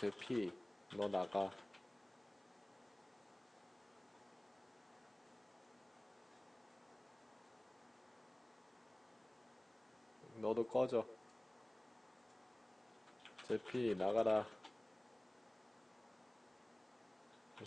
제피 너 나가 너도 꺼져 제피 나가라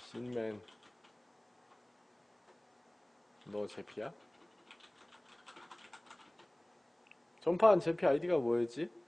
신맨 너 제피야? 전판 제피 아이디가 뭐였지?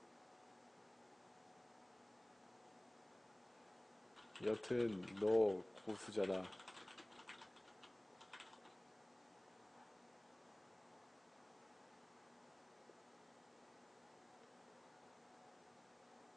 여튼 너 고수잖아.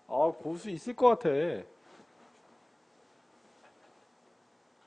아 고수 있을 것 같아.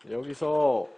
여기서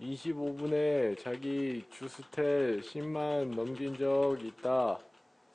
25분에 자기 주스텔 10만 넘긴 적 있다.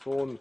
손.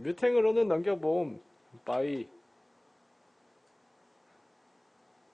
뮤탱으로는 넘겨봄. 빠이.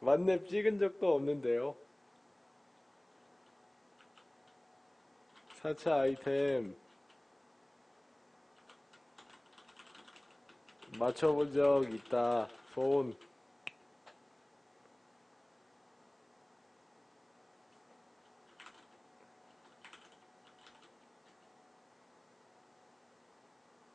만렙 찍은 적도 없는데요. 4차 아이템 맞춰본 적 있다. 손.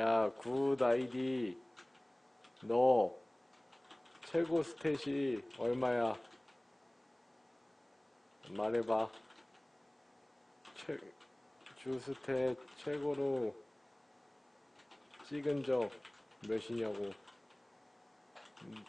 야, 굿 아이디. 너 최고 스탯이 얼마야? 말해봐. 최, 주 스탯 최고로 찍은 적 몇이냐고. 음.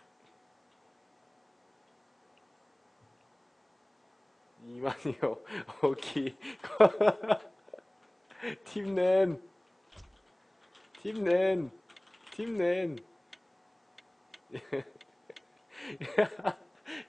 2만이요. 오케이. 팀낸. 팀낸. 팀낸.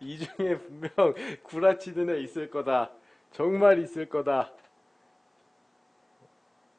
이 중에 분명 구라치는 애 있을 거다. 정말 있을 거다.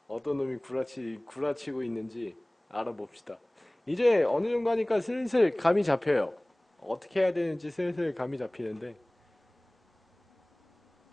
어떤 놈이 구라치, 구라치고 있는지 알아봅시다. 이제 어느 정도 하니까 슬슬 감이 잡혀요. 어떻게 해야 되는지 슬슬 감이 잡히는데,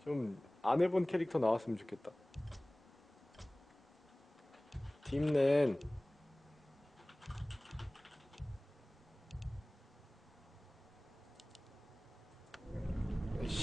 좀 안 해본 캐릭터 나왔으면 좋겠다. 팀낸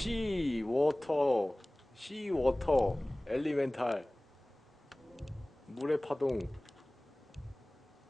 Sea water sea water elemental 물의 파동.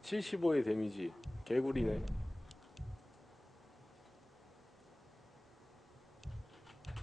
75의 damage. 개구리네.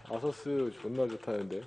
아서스 존나 좋다는데.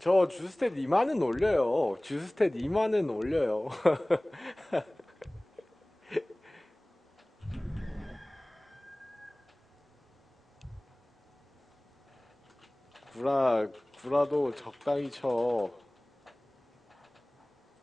저 주stat 2만은 올려요. 주stat 2만은 올려요 구라 구라도 적당히 쳐.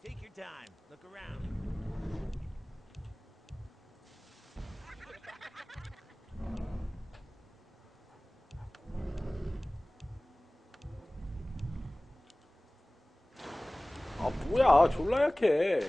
Take your time. Look around. 아 뭐야 졸라 약해.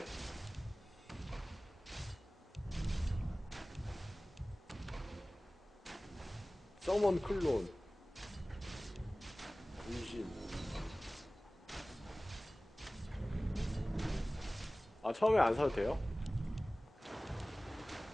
서먼 클론. 아 처음에 안 사도 돼요?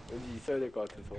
왠지 있어야 될 것 같아서.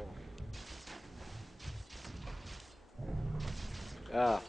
야,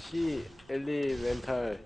시 엘리멘탈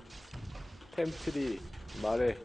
템트리 말해.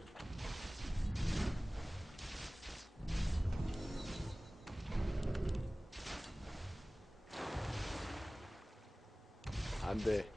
안 돼.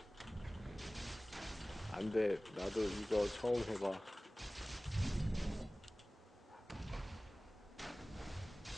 안 돼. 나도 이거 처음 해봐.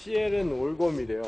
CL은 올검이래요.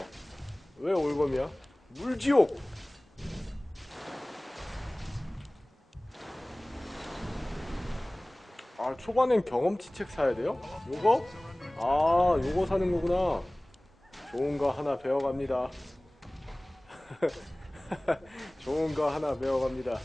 왜 올검이야? 물지옥! 아, 초반엔 경험치 책 사야 돼요? 요거? 아, 요거 사는 거구나. 좋은 거 하나 배워갑니다. 좋은 거 하나 배워갑니다.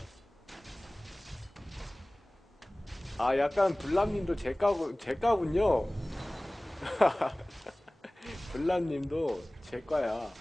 아, 약간 블람님도 제까군요. 블란님도 제 과야.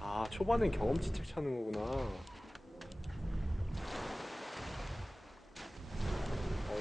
아, 초반엔 경험치 책 찾는 거구나. 어,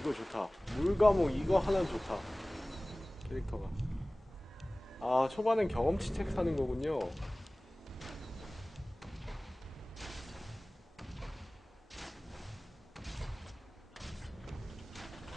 이거, 좋다. 물과목 이거 하나 좋다. 캐릭터가. 아, 초반엔 경험치 책 사는 거군요.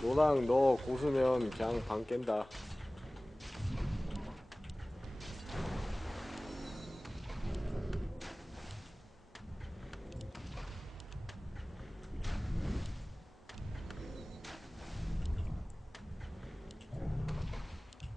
너랑 너 고수면 그냥 방 깬다.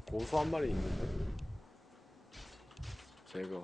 고수 한 마리 있는데. 제거.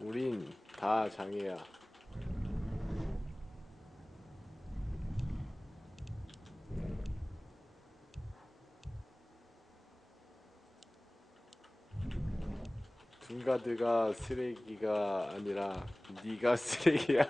우린 다 장애야. 둥가드가 쓰레기가 아니라 네가 쓰레기야.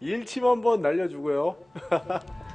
일침 한번 날려주고요.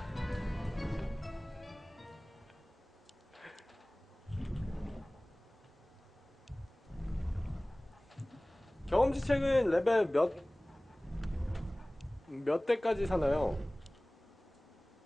경험치 책은 레벨 몇, 몇 대까지 사나요?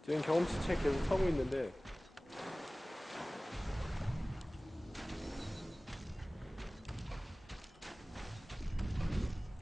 지금 경험치 책 계속 사고 있는데,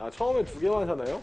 아, 처음에 두 개만 사나요?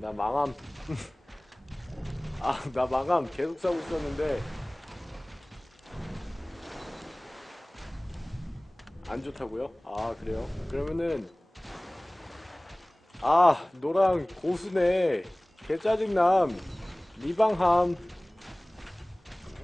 나 망함. 아, 나 망함. 계속 사고 있었는데, 안 좋다고요? 아 그래요? 그러면은 아 노랑 고수네. 개 짜증남. 리방함.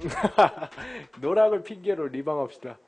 노랑을 핑계로 리방합시다.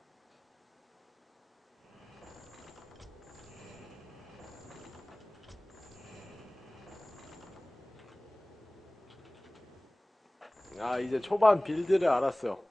아 이제 초반 빌드를 알았어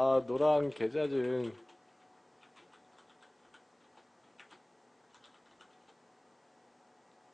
아, 노랑 계좌증.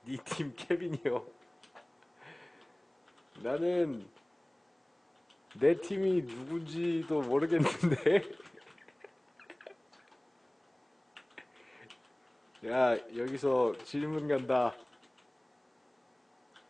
니팀 케빈이요. 나는 내 팀이 누군지도 모르겠는데. 야, 여기서 질문 간다.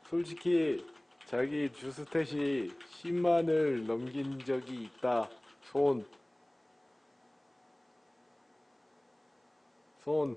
솔직히 자기 주스탯이 10만을 넘긴 적이 있다. 손. 손.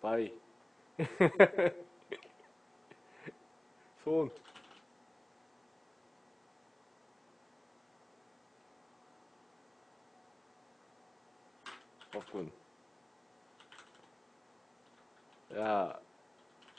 바이. 손. 없군. 야,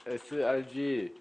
SRG,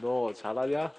너 잘하냐?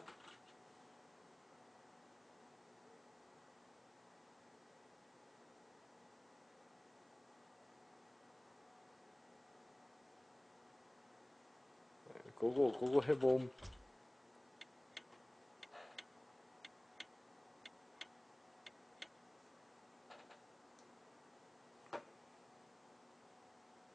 그거 그거 해봄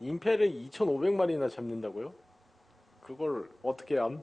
임페를 2,500마리나 잡는다고요? 그걸 어떻게 암?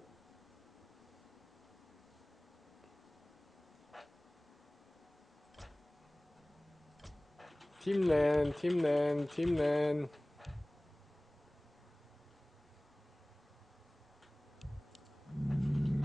팀랜, 팀랜, 팀랜.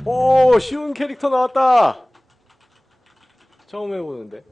오, 쉬운 캐릭터 나왔다! 처음 해보는데.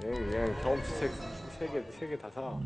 그냥 경험치 세, 세 개, 세 개 다 사.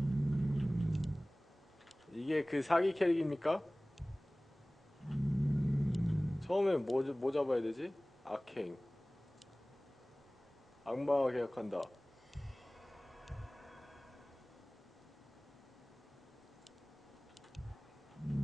이게 그 사기 캐릭입니까? 처음에 뭐, 뭐 잡아야 되지? 아케인. 악마와 계약한다.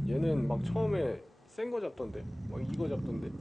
얘는 막 처음에 센 거 잡던데 막 이거 잡던데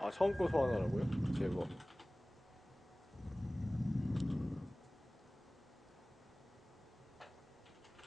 아 처음 거 소환하라고요? 제거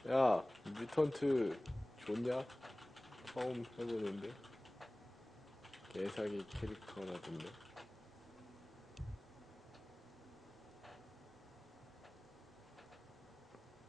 야 뮤턴트 좋냐? 처음 해보는데 개사기 캐릭터 하나 듣네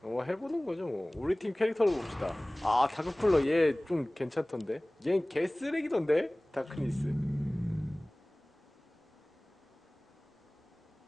어 해보는 거죠 뭐. 우리 팀 캐릭터를 봅시다. 아 다크쿨러 얘 좀 괜찮던데? 얘 개쓰레기던데? 다크니스.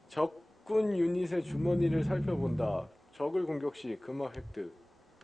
적군 유닛의 주머니를 살펴본다. 적을 공격 시 금화 획득.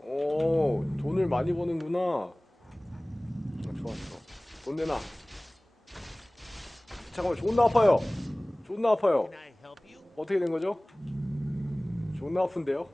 오 돈을 많이 버는구나. 아, 좋아 좋아. 돈 내놔. 잠깐만 존나 아파요. 존나 아파요? 어떻게 된 거죠? 존나 아픈데요?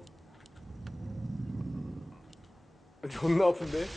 존나 아픈데?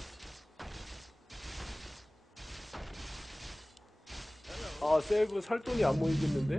아, 셀브 살 돈이 안 모이겠는데?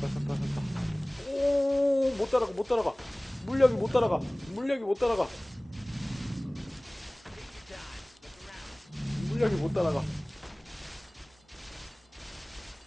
샀다, 샀다, 샀다. 오, 못 따라가, 못 따라가. 물력이 못 따라가. 물약이 못 따라가. 물약이 못 따라가.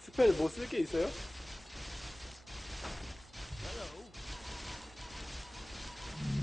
spell 뭐 쓸 게 있어요?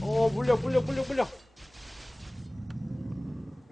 어, 물력, 물력, 물력, 물력.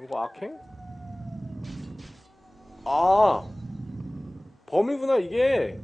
이거 악행? 아, 범이구나, 이게.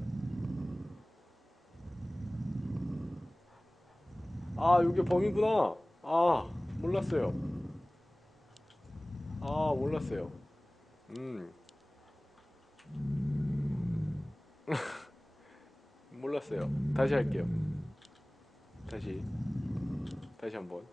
아, 이게 범이구나. 아, 몰랐어요. 아, 몰랐어요. 음. 몰랐어요. 다시 할게요. 다시. 다시 한번.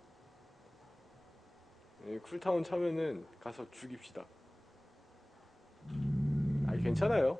이 쿨타운 차면은 가서 죽입시다. 아 괜찮아요.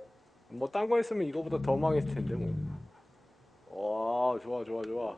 뭐 딴 거 했으면 이거보다 더 망했을 텐데 뭐. 와 좋아 좋아 좋아.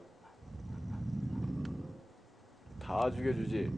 다 죽여주지.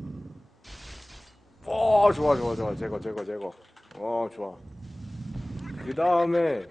어 좋아 좋아 좋아 제거 제거 제거. 어 좋아. 그 다음에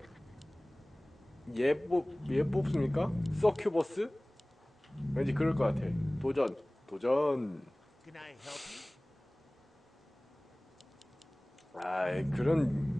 얘 뽑 얘 뽑습니까? 서큐버스? 왠지 그럴 것 같아. 도전 도전. 아이 그런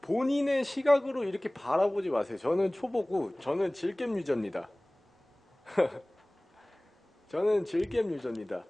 본인의 시각으로 이렇게 바라보지 마세요. 저는 초보고 저는 질겜 유저입니다. 저는 질겜 유저입니다.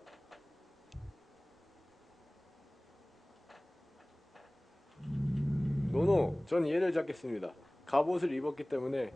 노노, 전 얘를 잡겠습니다. 갑옷을 입었기 때문에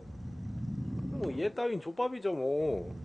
뭐얘 따윈 족밥이죠 뭐.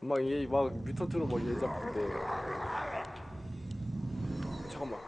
막 얘 막 뮤턴트로 뭐얘 잡는데. 잠깐만.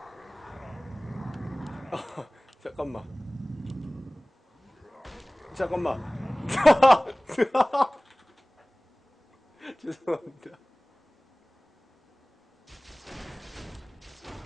잠깐만. 잠깐만. 죄송합니다.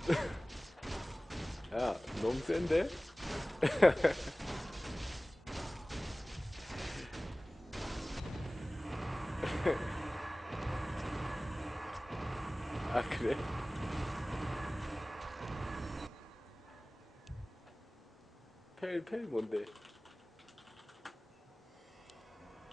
야, 너무 센데? 아, 그래? 펠, 펠 뭔데?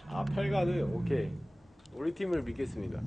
아, 펠가드? 오케이. 우리 팀을 믿겠습니다.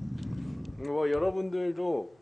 뭐, 여러분들도,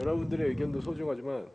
여러분들의 의견도 소중하지만,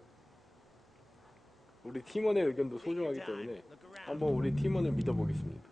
우리 팀원의 의견도 소중하기. 때문에. 한번 우리 팀원을 믿어보겠습니다.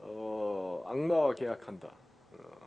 어, 악마와 계약한다. 어.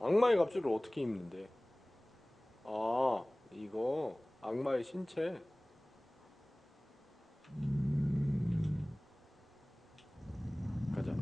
악마의 갑주를 어떻게 입는데? 아, 이거 악마의 신체. 가자.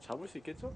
잡을 수 있겠죠?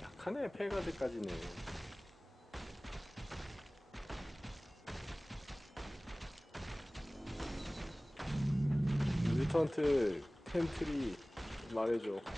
약하네, 펠가드까지는. 뮤턴트 텐트리 말해줘.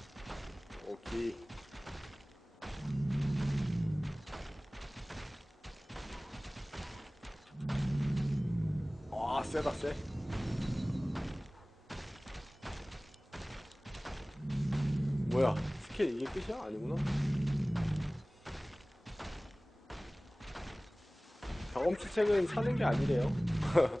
경험치 책은 사는 게 아니래요.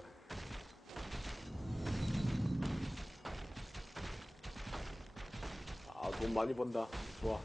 아, 돈 많이 번다. 좋아.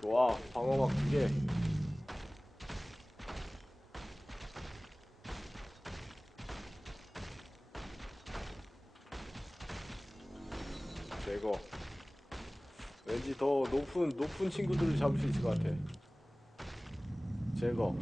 좋아. 방어막 두 개. 제거. 왠지 더 높은, 높은 친구들을 잡을 수 있을 것 같아. 제거.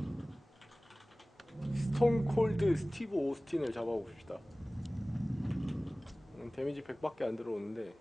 스톤 콜드 스티브 오스틴을 잡아봅시다. 음, 데미지 100밖에 안 들어오는데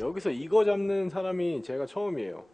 여기서 이거 잡는 사람이 제가 처음이에요.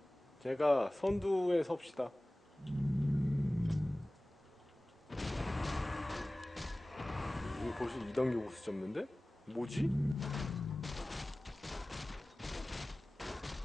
제가 선두에 섭시다. 이거 벌써 2단계 보스 잡는데? 뭐지?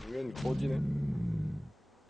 웬 거지네?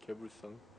개불쌍.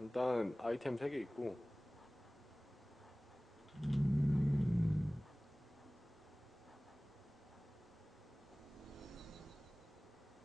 일단 아이템 3개 있고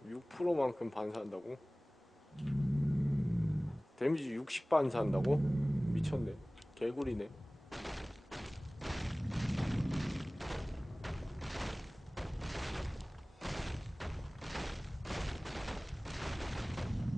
육 프로만큼 반사한다고? 데미지 60 반사한다고? 미쳤네 개구리네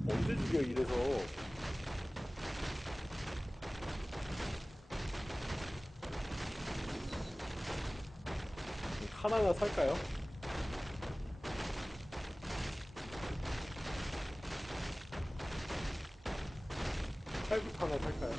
언제 죽여 이래서 칼 하나 살까요? 칼부터 하나 살까요?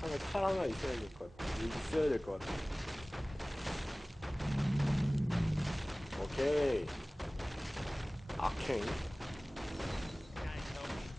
하나 칼 하나 있어야 될 것 같아. 있어야 될 것 같아. 오케이. 아케인. Guys, help me.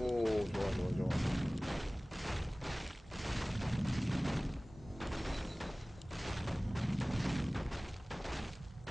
오, 좋아, 좋아, 좋아.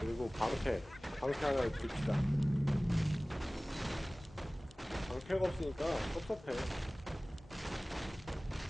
그리고 방패. 방패 하나 듭시다. 방패가 없으니까 섭섭해.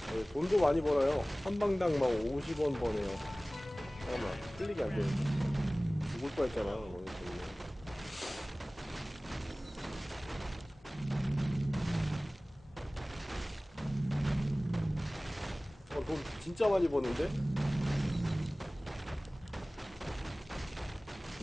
어, 돈도 많이 벌어요. 한 방당 막 50원 버네요. 잠깐만, 클릭이 안 돼. 죽을 뻔 했잖아, 오늘 때문에. 어, 돈 진짜 많이 버는데?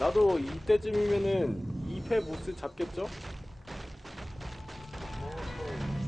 나도 이때쯤이면은 2패 보스 잡겠죠?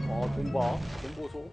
아, 돈 봐. 돈 보소.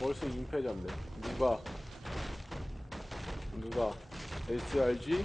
벌써 2패 잡네. 누가? 누가? SRG?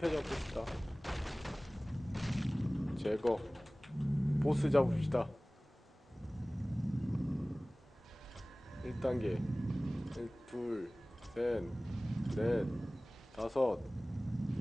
잡고 싶다. 제거. 보스 잡읍시다. 1단계. 1, 2, 셋, 넷, 다섯,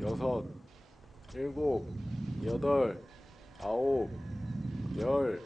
여섯, 일곱, 여덟, 아홉, 열,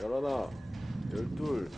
열하나, 열둘.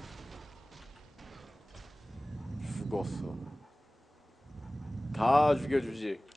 죽었어. 다 죽여주지.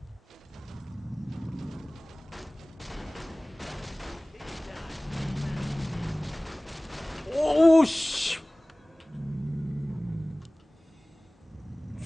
오씨.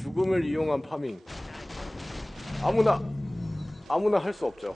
죽음을 이용한 파밍. 아무나 아무나 할 수 없죠.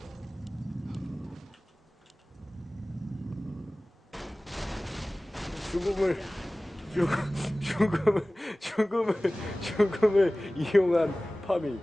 죽음을 죽음, 죽음을 죽음을 죽음을 이용한 파밍.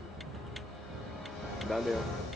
나네요.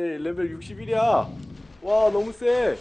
예, 레벨 61이야. 와, 너무 세.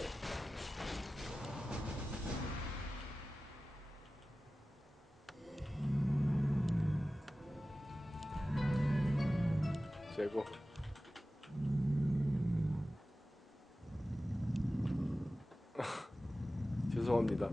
제거. 죄송합니다.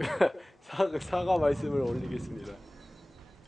사, 사과 말씀을 올리겠습니다.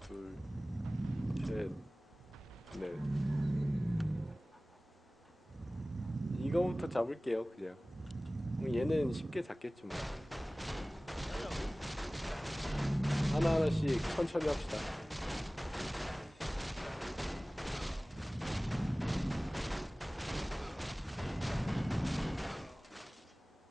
둘, 셋, 넷. 이거부터 잡을게요, 그냥. 뭐 얘는 쉽게 잡겠지 뭐. 하나하나씩 천천히 합시다.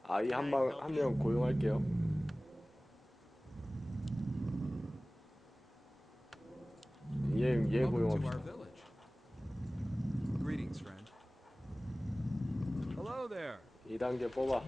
아이 한방한 명 고용할게요. 얘, 얘 고용합시다. village. Greetings, friend. Hello there. 2단계 뽑아.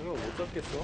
이거 못 잡겠어?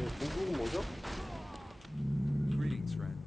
얘 궁극은 뭐죠? Greetings, friend.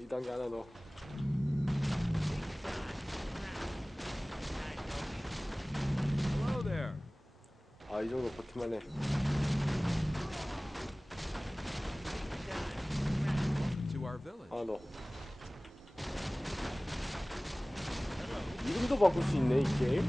2단계 하나 there. 아, 이 정도 버티만 해. Welcome to our village. 하나 더. 이름도 바꿀 수 있네, 이 게임.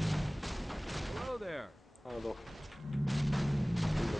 하나 더.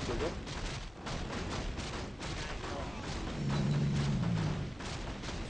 개죠?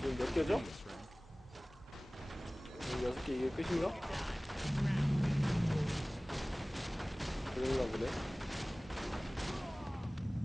지금 몇 개죠? 지금 여섯 개 이게 끝인가? 그런가 보네.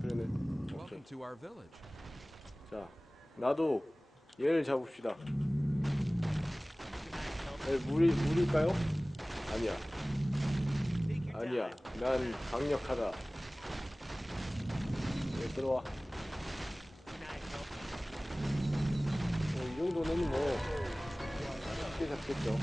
그러네. 오케이. 자, 나도 얘를 잡읍시다. 에, 무리 무리일까요? 아니야. 아니야. 난 강력하다. 얘 들어와. 어, 이 정도는 뭐 쉽게 잡겠죠.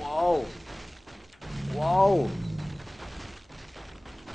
Wow. Wow.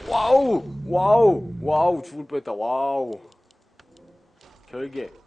Wow. Wow. Wow. 죽을 뻔했다. Wow. 결계.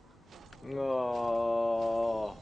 우와.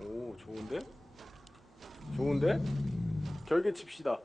오, 좋은데? 좋은데? 결계 칩시다.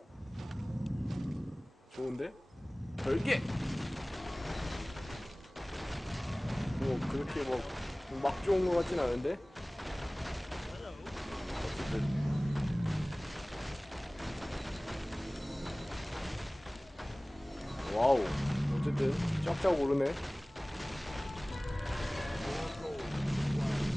좋은데? 결계! 뭐, 그렇게 뭐, 막 좋은 것 같진 않은데? 와우. 어쨌든, 쫙쫙 오르네.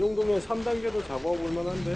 정도면 3단계도 잡아볼 만한데?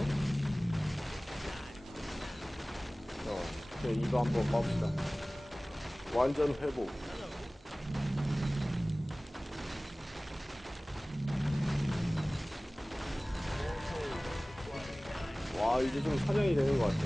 어, 네, 이거 한번 봅시다. 완전 회복. 와, 이제 좀 사냥이 되는 것 같아.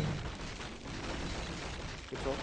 그쵸?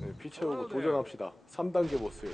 네, 피 채우고 도전합시다. 3단계 보스.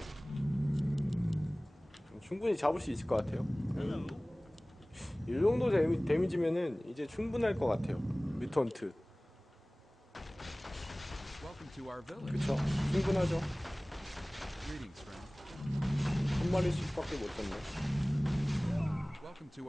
충분히 잡을 수 있을 것 같아요. 음, 이 정도 데미, 데미지면은 이제 충분할 것 같아요. 뮤턴트. 그쵸? 충분하죠? 한 마리씩 밖에 못 잡네.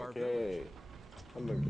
오케이. 한 단계.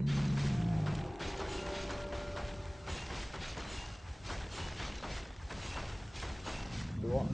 들어와.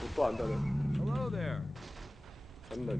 족도 안 다네. Hello there.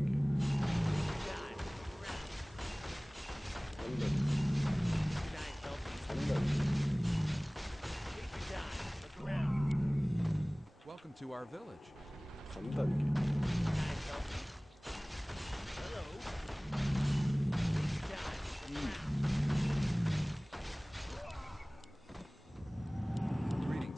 3단계. 3단계. 3단계. Welcome to our village. 3단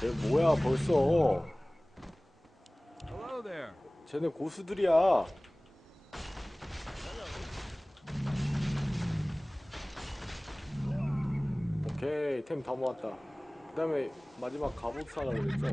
쟤 뭐야 벌써. 쟤네 고수들이야. 오케이 템 다 모았다. 그 다음에 마지막 갑옷 사라 그랬죠?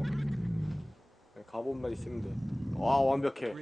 네, 갑옷만 있으면 돼. 와 완벽해.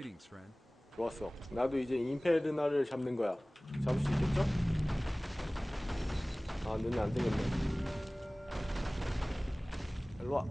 좋았어. 나도 이제 임페르나를 잡는 거야. 잡을 수 있겠죠? 아 눈이 안 되겠네. 일로 와.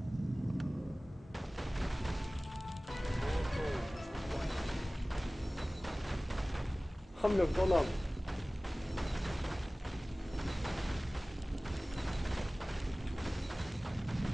한 명 떠남.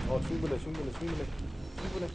어, 충분해, 충분해, 충분해. 충분해.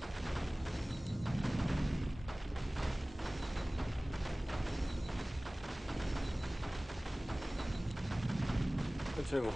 최고.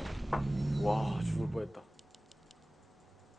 뭐. 와, 죽을 뻔했다.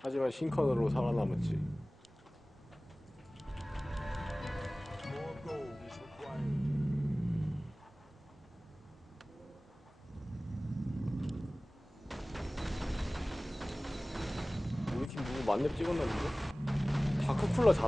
하지만 신컨으로 살아남았지.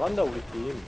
잘한다 우리 팀.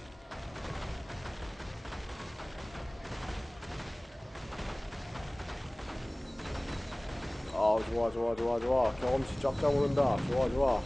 아 좋아 좋아 좋아 좋아. 경험치 쫙쫙 오른다. 좋아 좋아.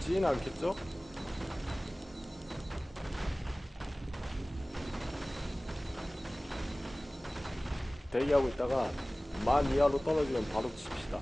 죽진 않겠죠? 대기하고 있다가 만 이하로 떨어지면 바로 칩시다.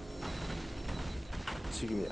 지금이야.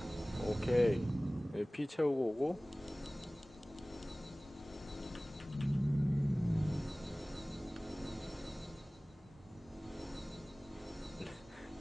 오케이. 네, 피 채우고 오고.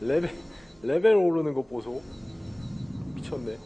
레벨 레벨 오르는 거 보소. 미쳤네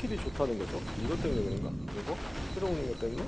스킬이 좋다는 거죠? 이것 때문에 그런가? 이거? 들어오는 것 때문에?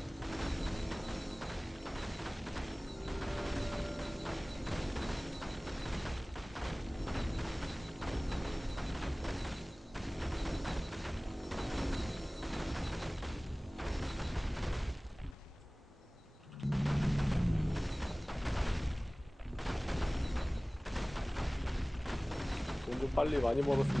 빨리 많이 벌었으면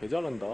개 잘한다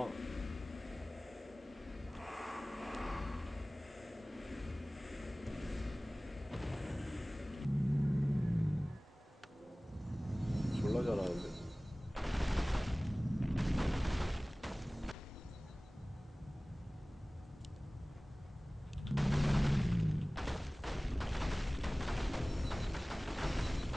졸라 잘하는데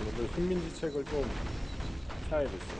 오늘 훈민지 책을 좀 사야겠어.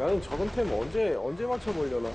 나는 저건 템 언제 언제 맞춰보려나?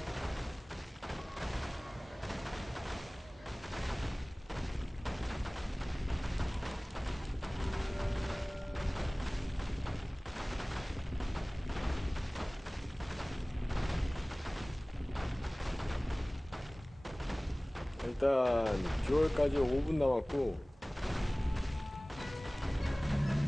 일단 듀얼까지 5분 남았고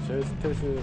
제 스탯은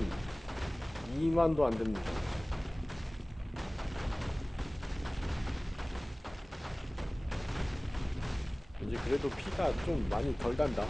2만도 안 됩니다. 이제 그래도 피가 좀 많이 덜 단다.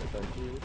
일단 쭉.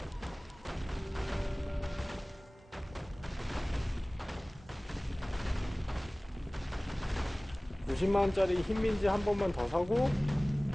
90만원짜리 흰민지 한 번만 더 사고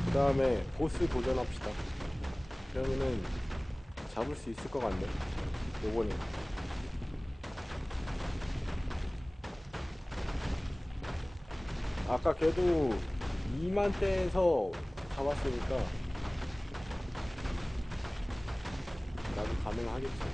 그 다음에 보스 도전합시다 그러면은 잡을 수 있을 것 같네 요번에. 아까 걔도 2만대에서 잡았으니까 나도 가능하겠지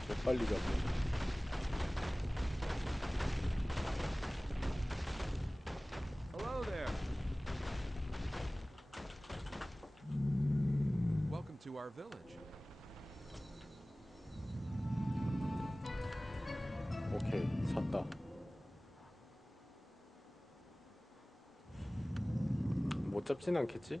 못 잡진 않겠지?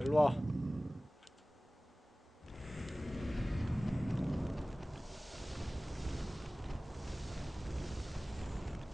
일로 와.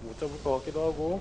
못 잡을 것 같기도 하고.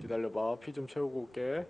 기다려봐. 피 좀 채우고 올게.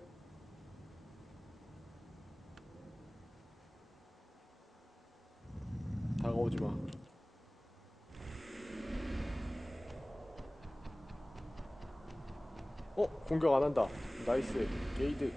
다가오지 마. 어? 공격 안 한다. 나이스. 게이드.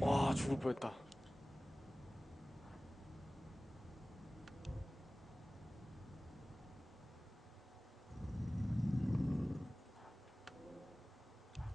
와, 죽을 뻔했다.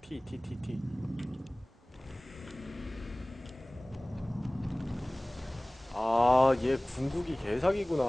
T T T. 아, 얘 궁극이 개사기구나.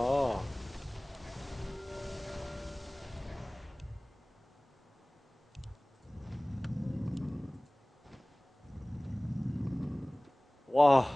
와,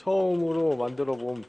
처음으로 만들어 본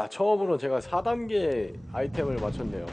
야, 처음으로 제가 4단계 아이템을 맞췄네요.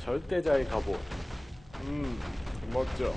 절대자의 갑옷. 음, 멋져.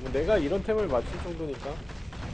뭐 내가 이런 템을 맞출 정도니까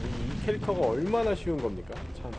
이, 이 캐릭터가 얼마나 쉬운 겁니까? 참.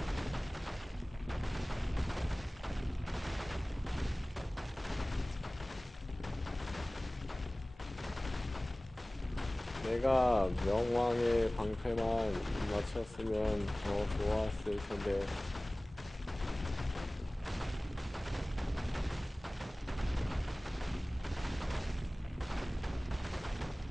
내가 명왕의 방패만 맞췄으면 더 좋았을 텐데.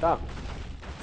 딱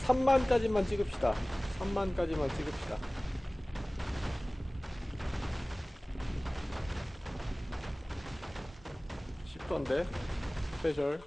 3만까지만 찍읍시다. 3만까지만 찍읍시다. 쉽 던데. 스페셜.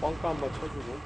뻥까 한번 쳐주고.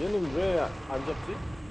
얘는 왜 안 잡지?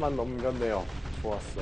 아 3만 넘겼네요. 좋았어.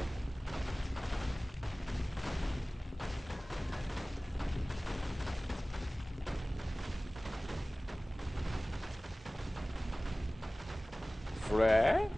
그래?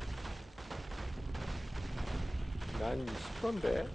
난 20%인데.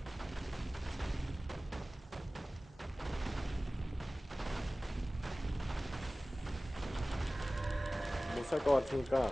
못 살 것 같으니까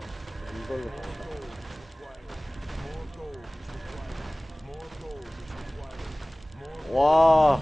이걸로 합시다. More gold is required. More gold is required. More 와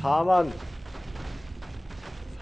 4만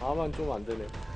4만 좀 안 되네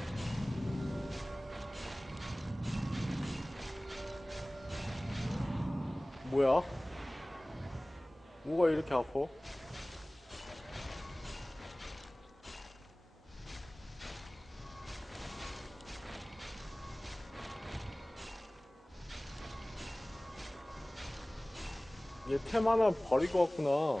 템 하나 버리고 왔구나.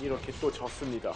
이렇게 또 졌습니다.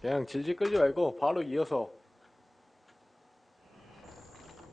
그냥 질질 끌지 말고 바로 이어서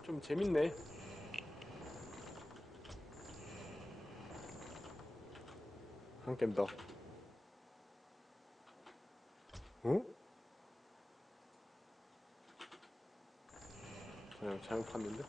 좀 재밌네. 한 게임 더. 어? 그냥 잘못 봤는데?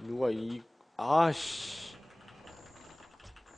누가 이, 아씨.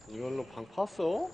이걸로 방 팠어?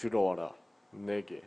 들어와라, 내게.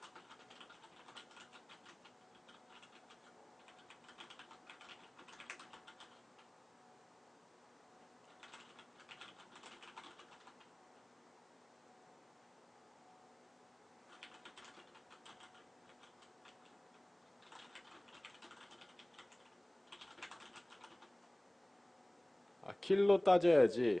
아, 킬로 따져야지.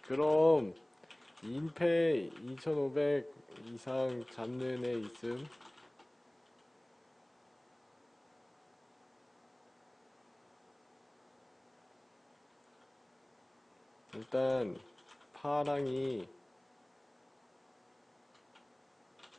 그럼 인페 2500 이상 잡는 애 있음? 일단 파랑이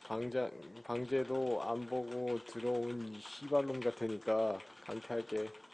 방자, 방제도 안 보고 들어온 이 씨발놈 같으니까 강퇴할게.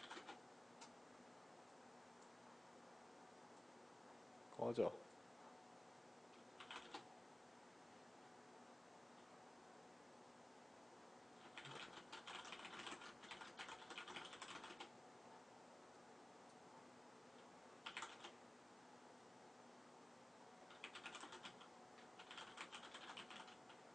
꺼져.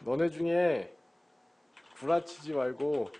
너네 중에 구라치지 말고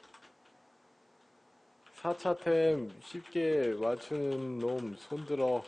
4차템 쉽게 맞추는 놈 손들어.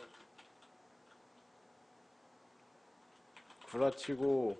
구라치고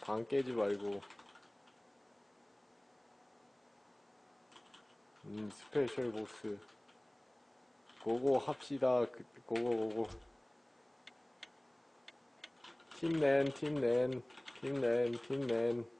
방 깨지 말고. 음 special 보스. Go go 합시다. 그, go go go go. 팀낸 팀낸 팀낸 팀낸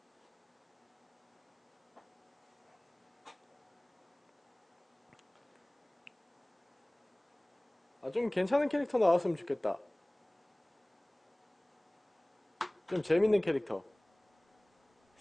좀 괜찮은 캐릭터 나왔으면 좋겠다. 좀 재밌는 캐릭터.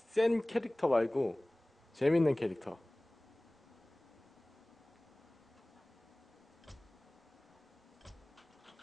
센 캐릭터 말고 재밌는 캐릭터.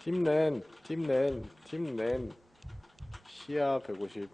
팀낸, 팀낸, 팀낸. 시야 150.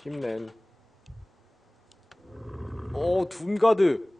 팀낸. 오, 둠가드.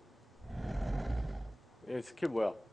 얘 스킬 뭐야?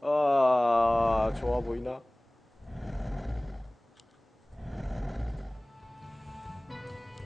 아, 좋아 보이나?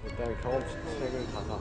일단 경험치 책을 다 사.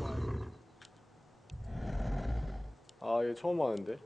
아, 얘 처음 하는데?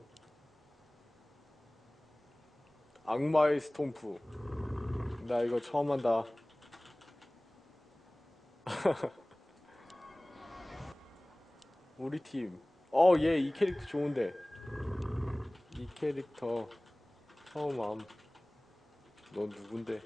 악마의 스톰프. 나 이거 처음 한다. 우리 팀. 어, 얘 이 캐릭터 좋은데. 이 캐릭터 처음 함. 넌 누군데?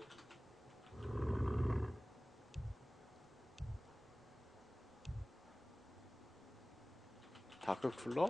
다크 쿨러?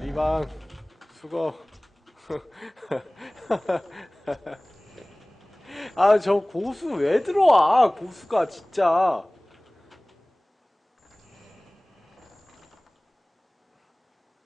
리방 수고. 아, 저 고수 왜 들어와? 고수가 진짜.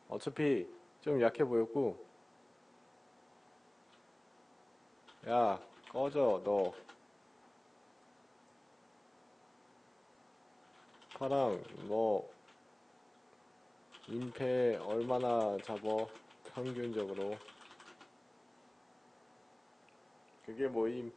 어차피 좀 약해 보였고. 야 꺼져 너. 파랑 너. 인패 얼마나 잡어 평균적으로? 그게 뭐임?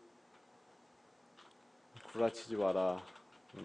구라치지 마라.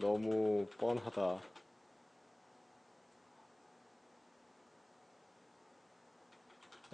너무 뻔하다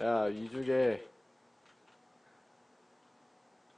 야 이 중에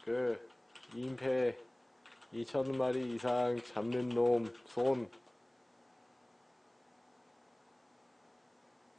그 인패 2천마리 이상 잡는 놈 손.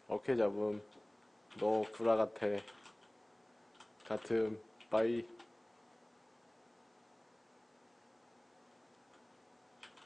어케 잡음. 너 구라 같아. 같음. 빠이.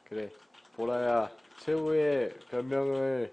그래 보라야 최후의 변명을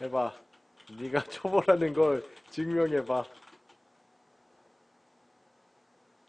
해봐 네가 초보라는 걸 증명해봐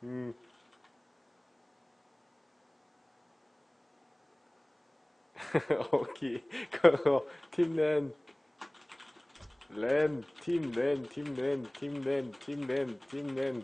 음 오케이 그거 팀낸 렌, 팀 렌, 팀 렌, 팀 렌, 팀 렌, 팀 렌.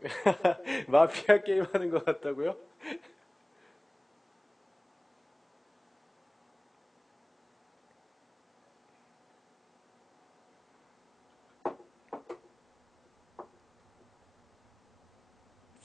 마피아 게임 하는 것 같다고요?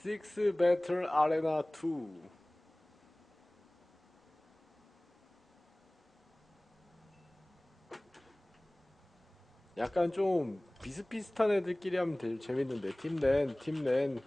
식스 배틀 아레나 2 약간 좀 비슷비슷한 애들끼리 하면 되게 재밌는데 팀렌, 팀렌,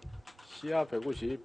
시야 150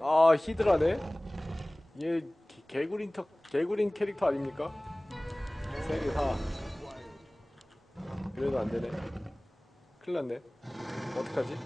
아 히드라네? 얘 개- 개구린 터, 개구린 캐릭터 아닙니까? 세개 사. 그래도 안 되네. 큰일 났네. 어떡하지?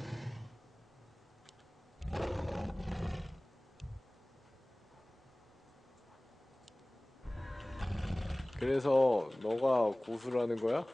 그래서 너가 고수라는 거야?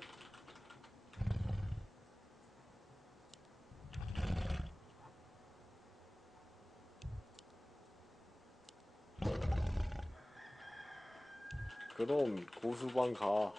그럼 고수방 가.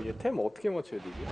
이게 템 어떻게 맞춰야 되지?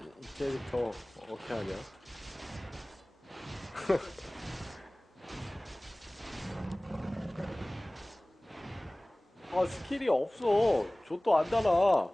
이- 이 캐릭터 어떻게 하냐? 아 스킬이 없어. 좆도 안 달아.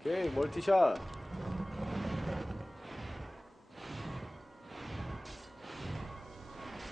오케이 멀티샷.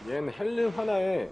얘는 헬름 하나에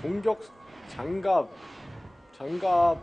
공격 장갑 장갑.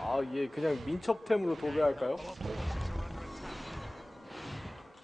아얘 그냥 민첩템으로 도배할까요?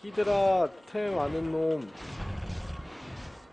히드라 템 아는 놈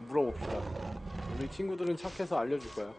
물어봅시다. 우리 친구들은 착해서 알려줄 거야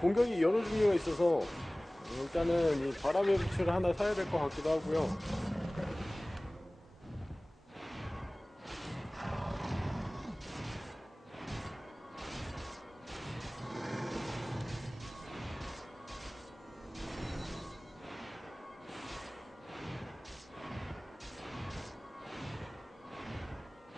공격이 여러 종류가 있어서 일단은 이 바람의 부츠를 하나 사야 될 것 같기도 하고요.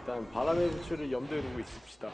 일단 바람의 부츠를 염두에 두고 있읍시다.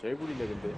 개구리네 근데.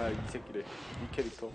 아 이 새끼래 이 캐릭터.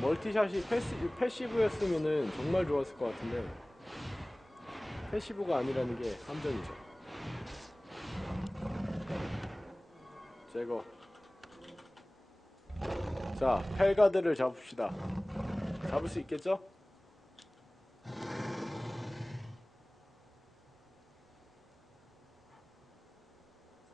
multi shot이 passi, passive였으면은 정말 좋았을 것 같은데. passive가 아니라는 게 함정이죠. 제거. 자, 펠가드를 잡읍시다. 잡을 수 있겠죠?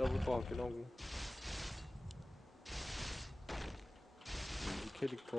잡을 것 같긴 하고. 이 캐릭터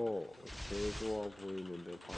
개 좋아 보이는데, 봐.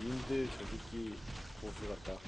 인들 저새끼 보스 같다.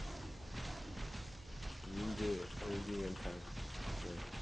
인들 얼기 멘탈. 네.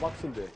빡친데.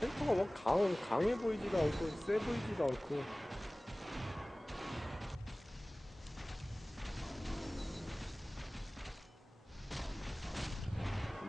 캐릭터가 막 강, 강해 보이지도 않고 세 보이지도 않고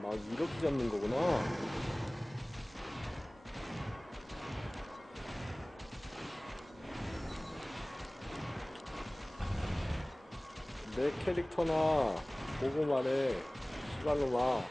막 이렇게 잡는 거구나 내 캐릭터나 보고 말해 시발로마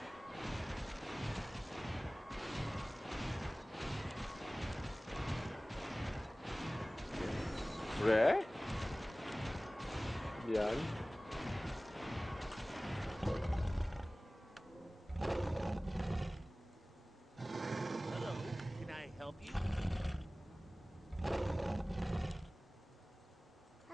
그래?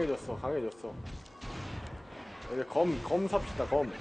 강해졌어, 강해졌어. 이제 검, 검 삽시다, 검.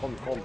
검, 검.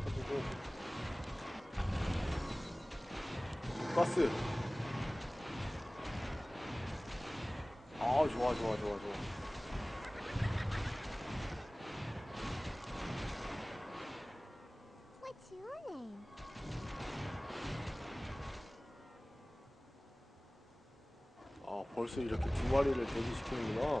아, 벌써 이렇게 두 마리를 대기시키는구나.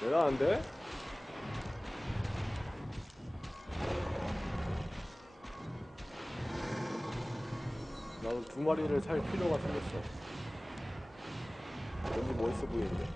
대단한데? 나도 두 마리를 살 필요가 생겼어. 왠지 멋있어 보이는데.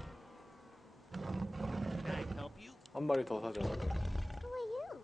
한 마리 더 사자. 나도. Who are you?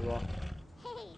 이리 와. Hey.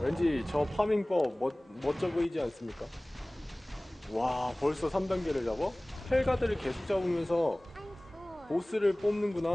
왠지 저 파밍법 멋, 멋져 보이지 않습니까? 와, 벌써 3단계를 잡아? 펠가드를 계속 잡으면서. 보스를 뽑는구나.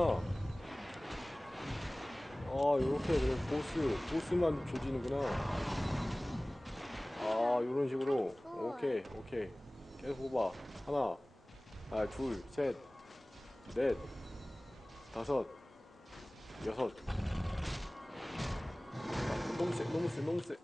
아, 요렇게 그래 보스, 보스만 조지는구나. 아, 요런 식으로. 오케이, 오케이. 계속 뽑아. 하나, 아, 둘, 셋, 넷, 다섯, 여섯. 아, 너무 세, 너무 세, 너무 세.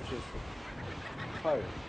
무시했어.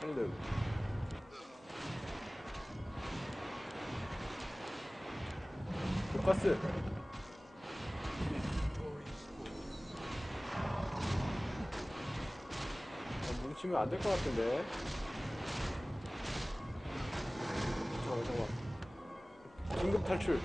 팔, 한들. 독가스. 아, 뭉치면 안 될 것 같은데. 잠깐만, 잠깐만. 긴급 탈출.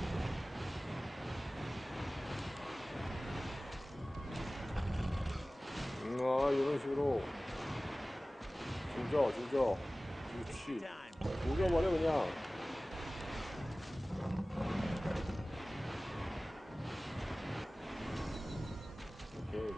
음, 아, 이런 식으로. 조져, 조져. 그렇지. 조져버려, 그냥. 오케이.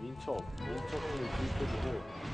민첩, 민첩을 구입해주고.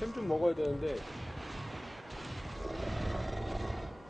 캠좀 먹어야 되는데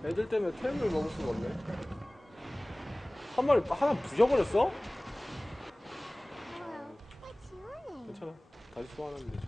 애들 때문에 템을 먹을 수가 없네. 한 마리 하나 부셔버렸어? Hello. What's your name? 괜찮아. 다시 소환하면 되지.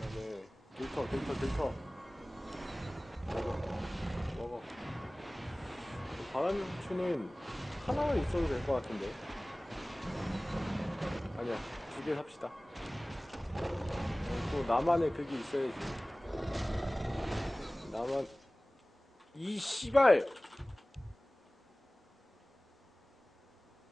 그다음에 길터, 길터, 길터. 먹어, 먹어. 바람 추는 하나만 있어도 될 것 같은데. 아니야, 두 개 삽시다. 어, 또 나만의 그게 있어야지. 나만 이 씨발.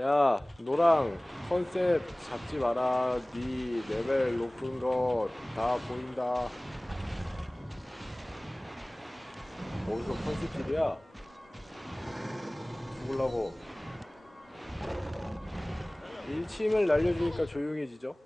야, 노랑 컨셉 잡지 마라. 네 레벨 높은 거 다 보인다. 어디서 컨셉질이야? 죽을라고. 일침을 날려주니까 조용해지죠?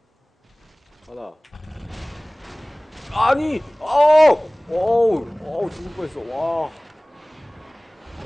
하나. 아니! 어우! 어우! 어우, 죽을 뻔했어. 와.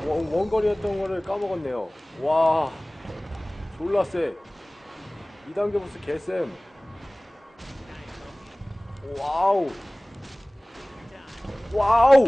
원, 원거리였던 거를 까먹었네요. 와. 졸라 세. 2단계 보스 개쌤. 와우. 와우.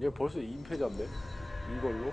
얘 벌써 2인패 잡네? 이걸로?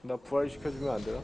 나 부활시켜주면 안 되나?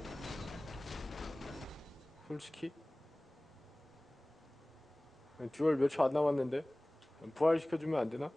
솔직히? 듀얼 몇 초 안 남았는데? 부활시켜주면 안 되나?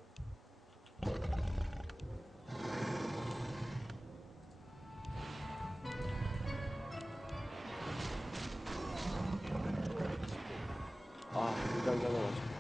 아, 2단계 하나 맞췄다.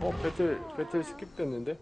어, 배틀, 배틀 스킵 됐는데?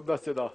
존나 세다.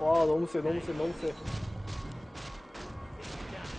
와 너무 세 너무 세 너무 세.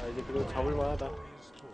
아 이제 그래도 is full.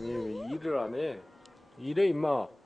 왜, 왜 일을 안 해? 일해 임마.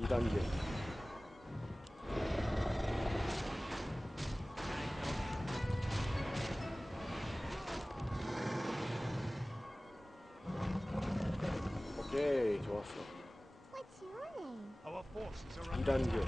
2단계. 오케이 좋았어. What's your name? Our forces are 2단계.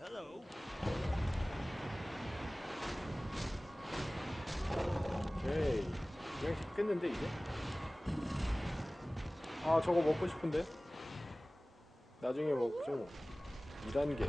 Hello. 오케이. 그냥 됐겠는데 이제? 아 저거 먹고 싶은데? 나중에 먹죠 뭐. 2단계.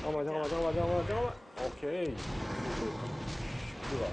잠깐만 잠깐만 잠깐만 잠깐만 잠깐만. 오케이. Hello.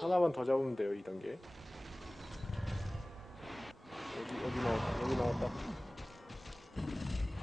하나만 더 잡으면 돼요 2단계. 어디 어디 나왔다 여기 나왔다.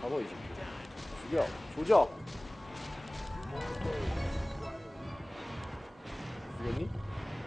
잡아 이 새끼. 죽여 required. 죽였니?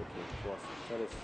오케이 좋았어 잘했어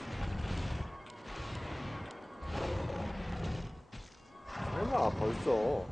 설마 벌써.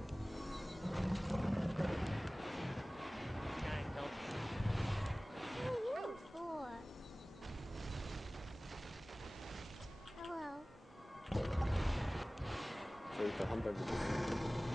저 일단 한 단계 됐어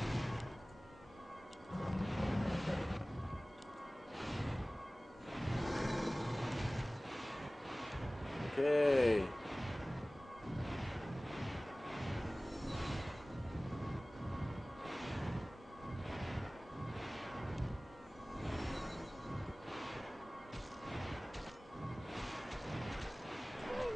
오케이.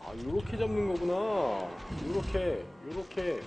아 요렇게 잡는 거구나. 요렇게 요렇게.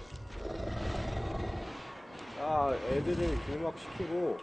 아 애들을 길막시키고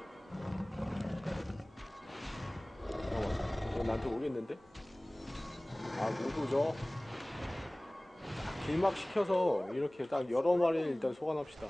이거 나한테 오겠는데? 아 못 오죠? 딱 길막 시켜서 이렇게 딱 여러 마리 일단 소환합시다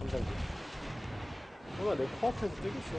3단계 설마 내 코앞에서 뜨겠어?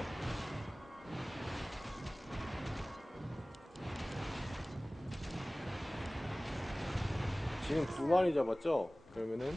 지금 두 마리 잡았죠? 그러면은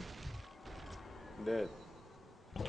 넷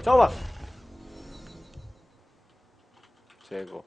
잠깐만! 제거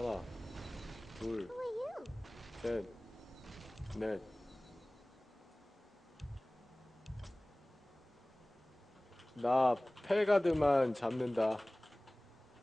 하나 둘? 셋, 넷. 나 펠가드만 잡는다.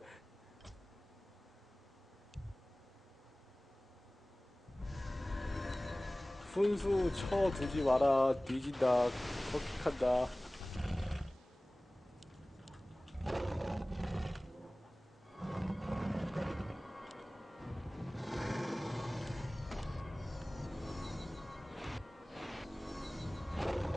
훈수 쳐두지 마라. 뒤진다. 컵킥한다.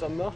잡나?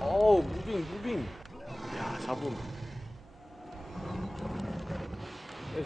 어우, moving, moving. 야, 잡음.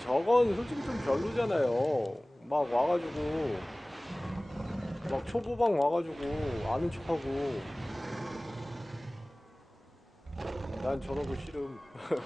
저건 솔직히 좀 별로잖아요. 막 와가지고, 막 초보방 와가지고, 아는 척하고. 난 저런 거 싫음.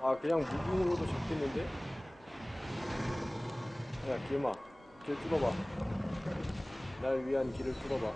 아, 그냥 moving으로도 잡겠는데? 야 기음아 길 뚫어봐. 날 위한 길을 뚫어봐.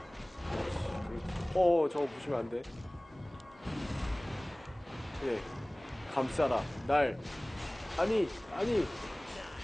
어 저거 부시면 안돼. 예 감싸라. 날. 아니 아니.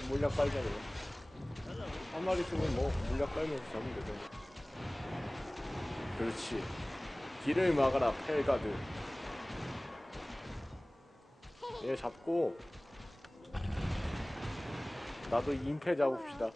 물약 빨자 그래 한 마리 쓰면 뭐 물약 빨면서 잡으면 되잖아 그렇지. 길을 막아라 펠가드. 얘 잡고. 나도 임패 잡읍시다.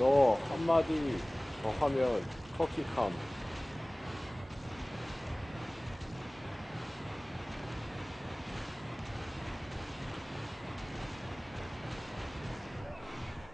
너 한마디 더 하면 커킥함.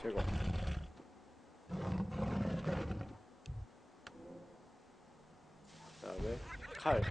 제거. 그다음에 칼.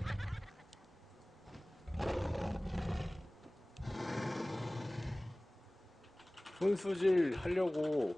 훈수질 하려고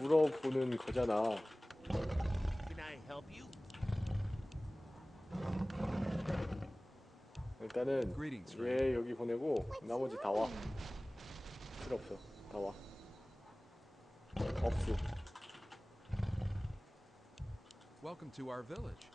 물어보는 거잖아. Can I help you? 일단은 Greetings, 얘 여기 보내고 나머지 다 와. 필요 없어. 다 와. 없어. Welcome to our village.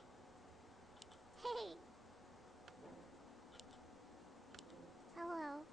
Hey. Hello.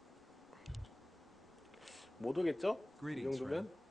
못 오겠죠? 이 Greetings, 정도면.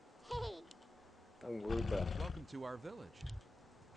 딱못올 거야. Welcome to our village.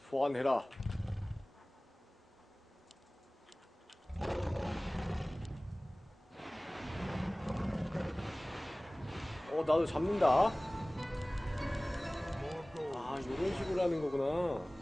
소환해라. 어 나도 잡는다. 아 이런 식으로 하는 거구나.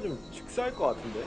좀 직사할 것 같은데.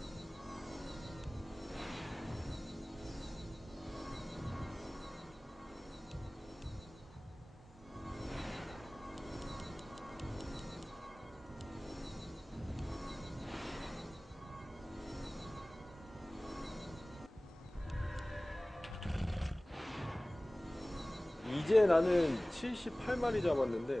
이제 나는 78마리 잡았는데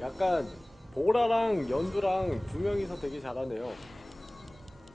약간 보라랑 연두랑 두 명이서 되게 잘하네요.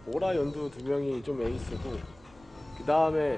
보라 연두 두 명이 좀 에이스고 그 다음에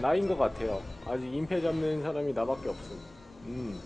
나인 것 같아요. 아직 임패 잡는 사람이 나밖에 없음. 음,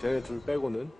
쟤네 둘 빼고는.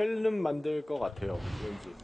헬름 만들 것 같아요, 왠지.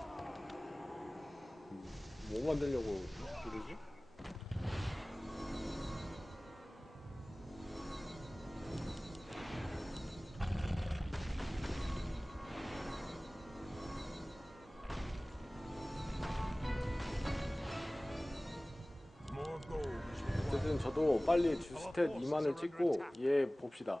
빨리 주스탯 2만을 찍고 얘 봅시다.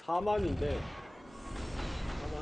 4만인데 4만?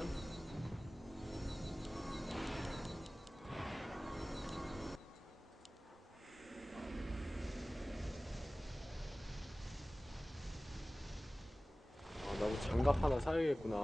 아 나도 장갑 하나 사야겠구나.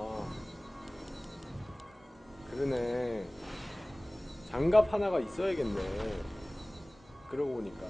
그러네. 장갑 하나가 있어야겠네. 그러고 보니까.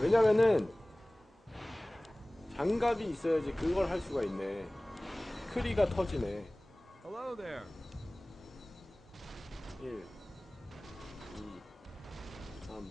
왜냐면은 장갑이 있어야지 그걸 할 수가 있네. 크리가 터지네. Hello there. 1, 2, 3.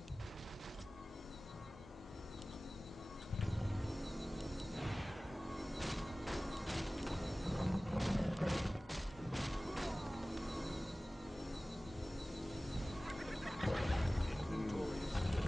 음,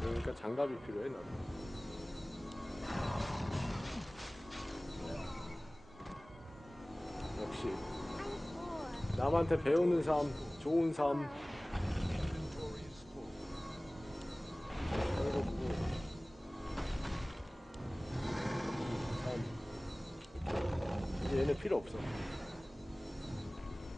그러니까 장갑이 필요해 나도. 남한테 배우는 삶, 좋은 삶.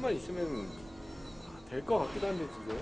이것만 있으면 될 것 같기도 한데, 진짜.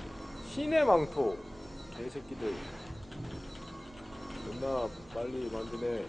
신의 망토. 개새끼들. 존나 빨리 만드네.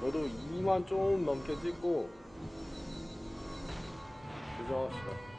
저도 2만 좀 넘게 찍고 조정합시다.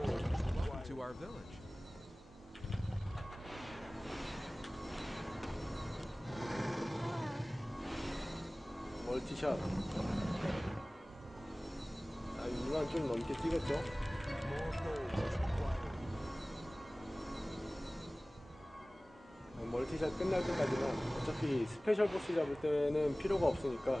어, multi shot 끝날 때까지만 어차피 special 보스 잡을 때는 필요가 없으니까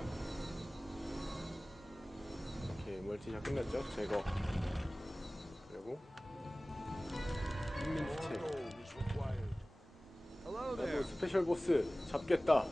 오케이 multi shot 끝났죠? 제거 그리고. Hello there. 나도 special 보스 잡겠다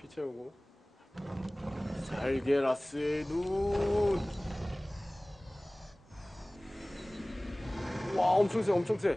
피 채우고 살게라스의 눈 엄청 세, 엄청 세.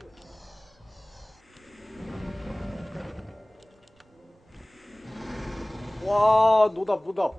와, 노답, 노답.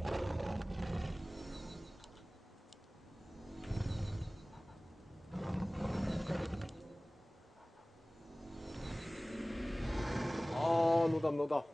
아, 노답, 노답.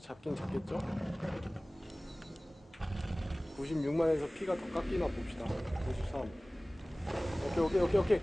잡긴 잡겠죠? 96만에서 피가 더 깎이나 봅시다. 53. 오케이, 오케이, 오케이, 오케이.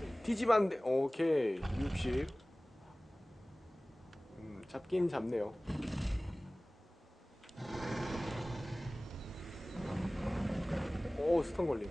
돼. 오케이. 60. 음, 잡긴 잡네요. 오, stun 걸림.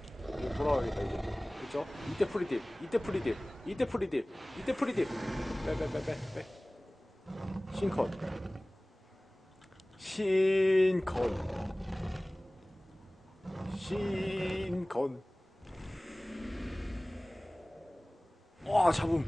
돌아가겠다, 이제. 그쵸? 이때 프리딜, 이때 프리딜, 이때 프리딜, 이때 프리딜. 빼, 빼, 빼, 빼, 빼. 신컨. 신컨. 신컨. 와 잡음.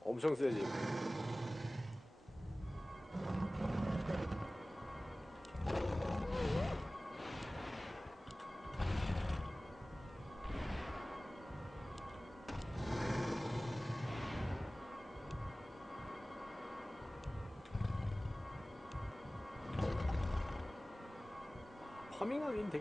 엄청 세지.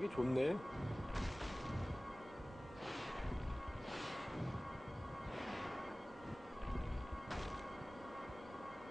되게 좋네.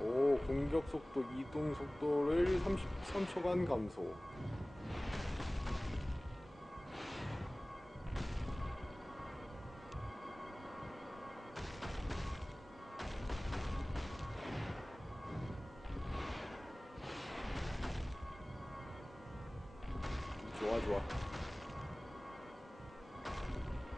오, 공격 속도, 이동 속도를 33초간 감소.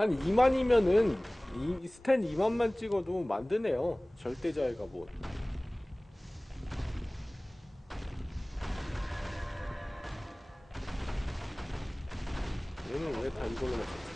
한 2만이면은 이, 스탠 2만만 찍어도 만드네요. 절대자의 갑옷. 얘는 왜 다 이걸로 맞췄지?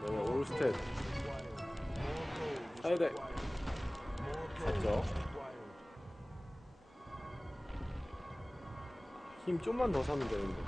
그다음에 올스탯 사야 돼. 힘 좀만 더 사면 되는데.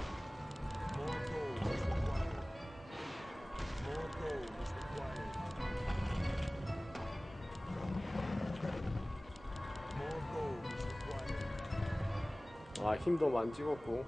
아 힘도 많이 찍었고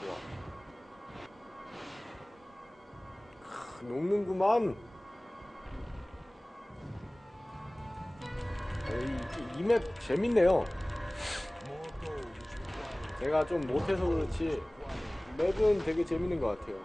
좋아. 크, 녹는구만. 아, 이맵 재밌네요. 내가 좀 못해서 그렇지 맵은 되게 재밌는 것 같아요.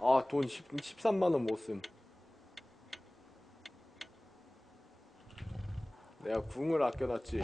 아, 돈 10, 13만원 못 쓴. 내가 궁을 아껴놨지.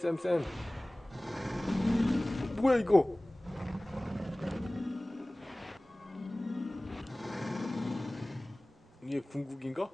쌤, 쌤, 쌤. 뭐야, 이거? 이게 궁극인가?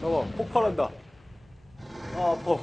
잠깐, 폭발한다. 아, 아파.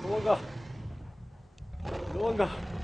도망가. 도망가.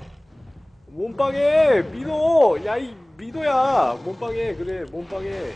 몸빵해! 민호! 야, 이 민호야! 몸빵해, 그래, 몸빵해.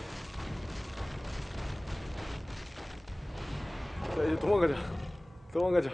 자, 이제 도망가자. 도망가자.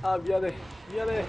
아, 미안해. 미안해.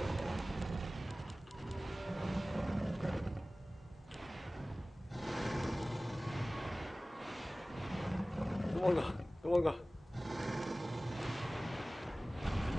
도망가. 도망가.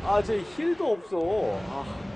아, 쟤 힐도 없어. 아.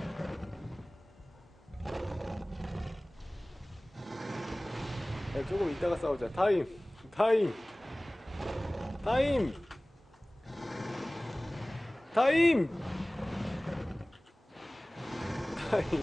야, 조금 이따가 싸우자. 타임. 타임. 타임. 타임. 타임.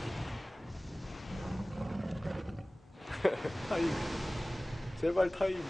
타임. 제발 타임.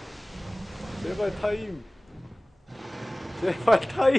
제발 타임. 제발 타임.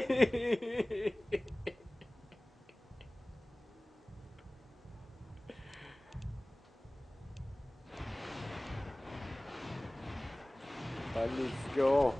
빨리 죽여.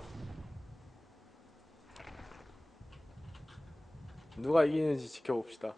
이기는지 지켜봅시다.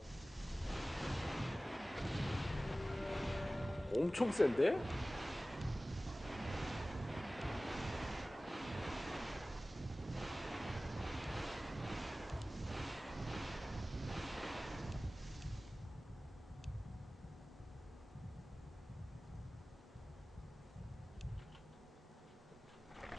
엄청 센데?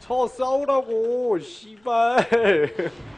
쳐 싸우라고 씨발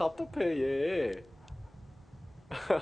답답해 얘.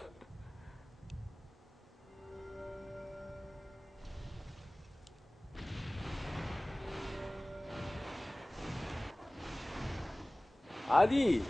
아니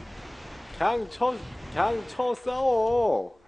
그냥 쳐 그냥 쳐 싸워.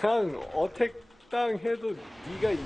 그냥 어택당 해도 네가 이기,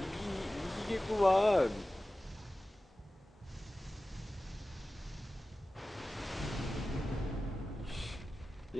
이기겠구만.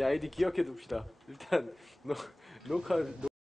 이 아이디 기억해 둡시다. 일단 녹, 녹화